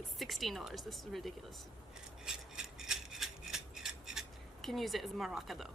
It's $16. This is ridiculous. Can use it as a maraca though.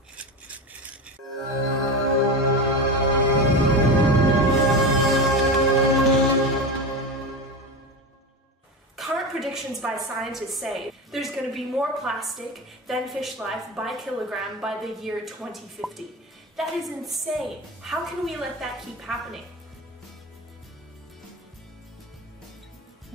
Current predictions by scientists say there's going to be more plastic than fish life by kilogram by the year 2050. That is insane. How can we let that keep happening?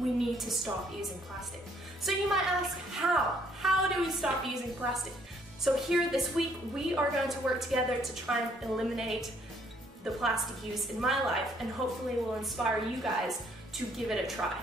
We need to stop using plastic. So you might ask, how? How do we stop using plastic? So here this week, we are going to work together to try and eliminate the plastic use in my life and hopefully will inspire you guys to give it a try.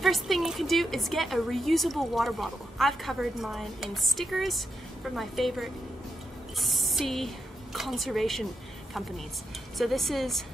First thing you can do is get a reusable water bottle. I've covered mine in stickers from my favorite sea conservation companies. So this is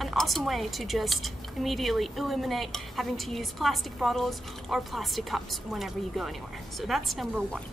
an awesome way to just immediately eliminate having to use plastic bottles or plastic cups whenever you go anywhere. So that's number one.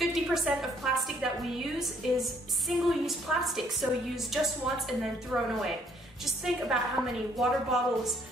50% of plastic that we use is single-use plastic, so used just once and then thrown away. Just think about how many water bottles,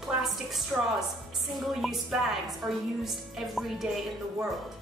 plastic straws, single-use bags are used every day in the world.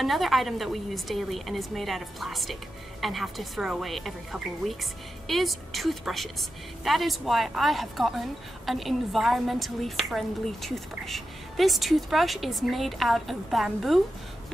Another item that we use daily and is made out of plastic and have to throw away every couple of weeks is toothbrushes. That is why I have gotten an environmentally friendly toothbrush. This toothbrush is made out of bamboo,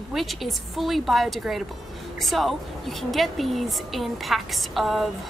which is fully biodegradable. So you can get these in packs of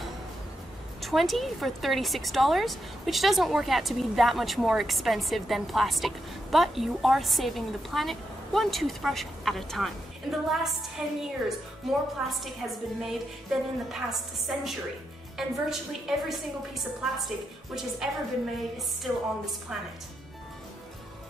20 for $36, which doesn't work out to be that much more expensive than plastic, but you are saving the planet one toothbrush at a time. In the last 10 years, more plastic has been made than in the past century. And virtually every single piece of plastic which has ever been made is still on this planet.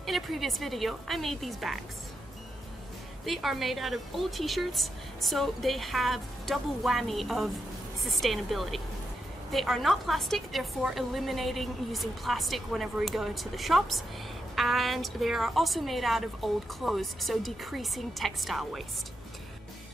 In a previous video, I made these bags. They are made out of old t-shirts, so they have double whammy of sustainability. They are not plastic, therefore eliminating using plastic whenever we go into the shops, and they are also made out of old clothes, so decreasing textile waste.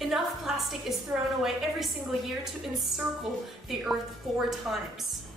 Enough plastic is thrown away every single year to encircle the earth four times.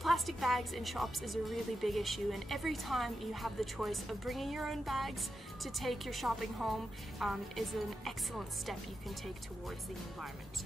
Plastic bags in shops is a really big issue and every time you have the choice of bringing your own bags to take your shopping home um, is an excellent step you can take towards the environment.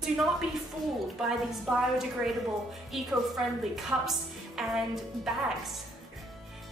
Do not be fooled by these biodegradable, eco-friendly cups and bags.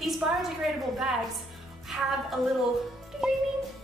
These biodegradable bags have a little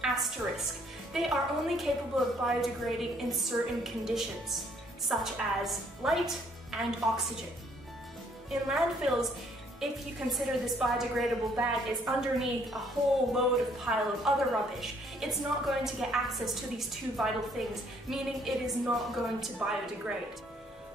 asterisk. They are only capable of biodegrading in certain conditions, such as light and oxygen. In landfills, if you consider this biodegradable bag is underneath a whole load of pile of other rubbish, it's not going to get access to these two vital things, meaning it is not going to biodegrade.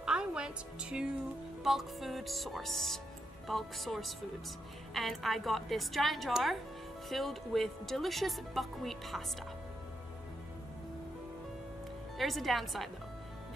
I went to Bulk Food Source, Bulk Source Foods, and I got this giant jar filled with delicious buckwheat pasta. There's a downside though.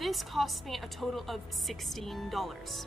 This cost me a total of $16.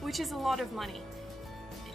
Which is a lot of money.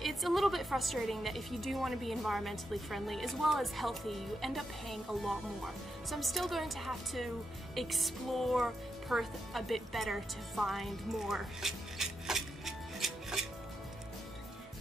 It's a little bit frustrating that if you do want to be environmentally friendly as well as healthy, you end up paying a lot more. So I'm still going to have to explore Perth a bit better to find more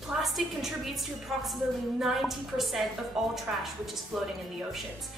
Plastic contributes to approximately 90% of all trash which is floating in the oceans.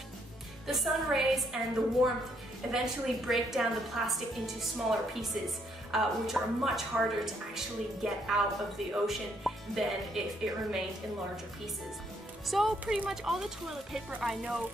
The sun rays and the warmth eventually break down the plastic into smaller pieces, uh, which are much harder to actually get out of the ocean than if it remained in larger pieces. So pretty much all the toilet paper I know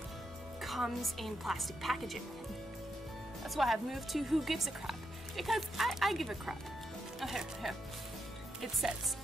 comes in plastic packaging. That's why I've moved to Who Gives a Crap, because I, I give a crap. Oh, here, here. It says,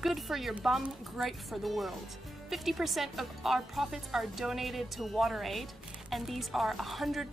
Good for your bum, great for the world. 50% of our profits are donated to WaterAid, and these are 100%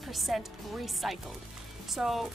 recycled. So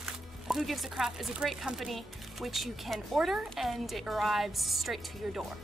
Who Gives a Crap is a great company which you can order and it arrives straight to your door.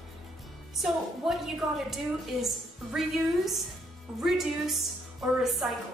So what you gotta do is reuse, reduce, or recycle.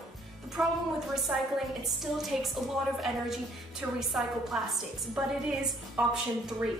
The problem with recycling, it still takes a lot of energy to recycle plastics, but it is option three.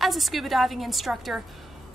As a scuba diving instructor,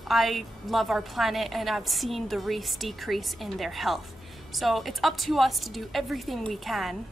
I love our planet and I've seen the reefs decrease in their health. So it's up to us to do everything we can,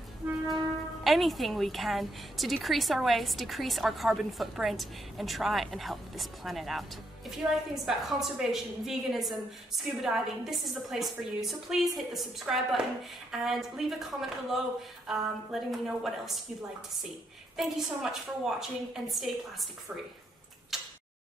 anything we can to decrease our waste, decrease our carbon footprint, and try and help this planet out. If you like things about conservation, veganism, scuba diving, this is the place for you. So please hit the subscribe button and leave a comment below um, letting me know what else you'd like to see. Thank you so much for watching and stay plastic free.